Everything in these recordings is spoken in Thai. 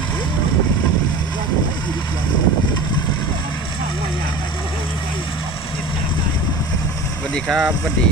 สวัสดีครับสวัสดี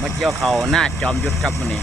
มาเกี่ยวเขาหน้าจอมยุทธครับวันนี้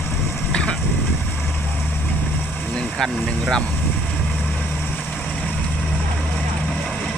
หนึ่งคันหนึ่งรำ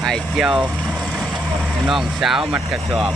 ไอเกี่ยวน้องสาวมัดกระสอบ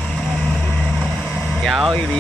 เจ้าอีห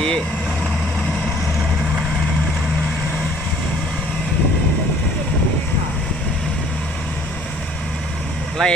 ไล่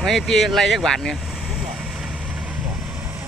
ไม่ตีไล่จักบาทเนี่ย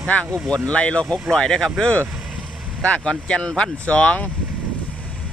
ทางอุบลไล่เราหกร้อยได้ครับเด้อถ้าก่อนจันพันสอง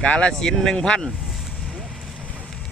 กาลสินหนึ่งพัน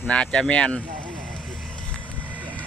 น่าจะแมน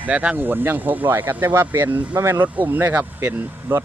แต่ทางอุบลยังหกร้อยครับ แต่ว่าเป็นไม่แม่นรถอุ้มเลยครับ เป็นรถ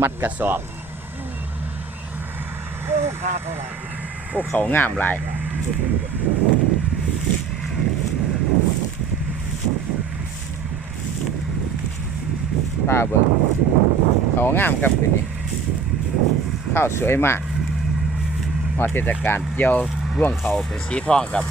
มัดกระสอบโอ้ขาเขาหลายโอ้เขางามหลายาเบิงเขางามครับเป็นนี้ข้าวสวยมากพอเทศกาลเกี่ยวร่วงเขาเป็นสีทองครับ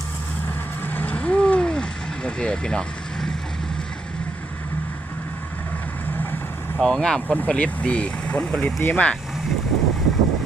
นี่สิพี่น้องเขางามผลผลิตดี ผลผลิตดีมาก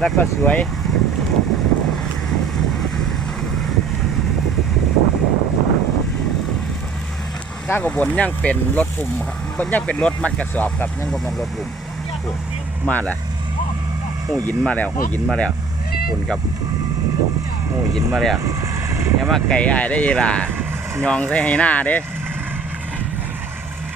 แล้วก็สวย ข้างกบนยังเป็นรถอุ่มครับมันยังเป็นรถมัดกระสอบครับยังบ่แมันรถอุ่มมาแล้วหูหินมาแล้วหูหินมาแล้วคุณครับหูหินมาแล้วอย่ามาไก่อายได้เอล่ะยองใส่ให้หน้าเด้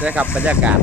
เด้อครับบรรยากาศ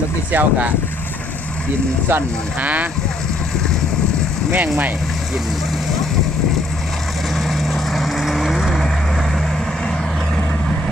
นกที่เชียวกะดินซ่อนหา แม่งใหม่กิน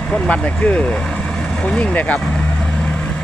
คนมัดน่ะคือผู้ยิ่งเลยครับ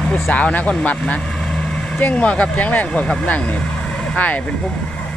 ผู้สาวนะคนมัดนะเจ้งมากครับแจ้งแรงพวกครับนั่งนี่อ้เป็นผู้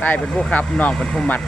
อ้เป็นผู้ขับน้องเป็นผู้มัด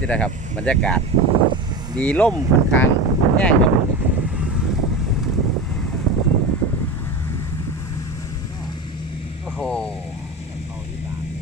มันะครับ บรรยากาศ ดีล่มค่อนข้างแห้งครับโอ้โห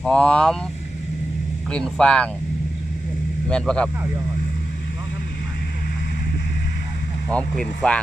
หอม กลิ่นฟาง แมนปะครับ หอมกลิ่นฟาง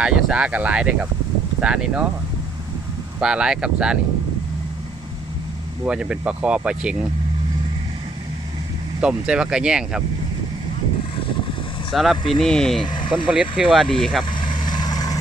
าอยู่สากับหลายเด้ครับสานี่เนาะปลาหลายครับสานี่บัวจะเป็นปลาคอปลาเฉิงต้มใส่ผักกระแยงครับสำหรับปีนี้ผลผลิตที่ว่าดีครับ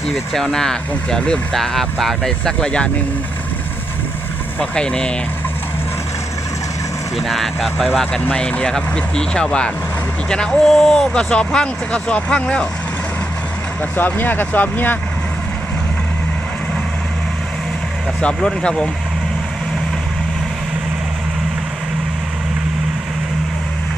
ชีวิตชาวนาคงจะเริ่มตาอาปากได้สักระยะหนึ่งพอใครแน่ปีหนาก็ค่อยว่ากันใหม่นี่ครับ วิถีชาวบ้านวิถีชาวนาโอ้กระสอบพังกระสอบพังแล้ว กระสอบเนี้ยกระสอบเนี้ยกระสอบล้นครับผม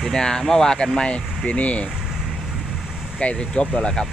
ปีหน้ามาว่ากันใหม่ปีนี้ใกล้จะจบแล้วล่ะครับ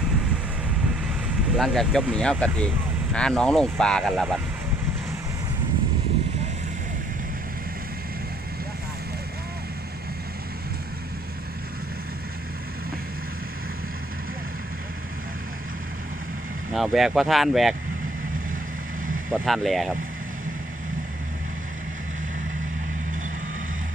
หลังจากจบหนีเอากะทิหาน้องลงปลากันละบัด เอาแบกประทานแบกประทานแหล่ครับ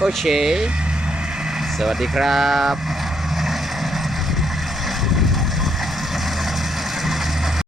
โอเค สวัสดีครับ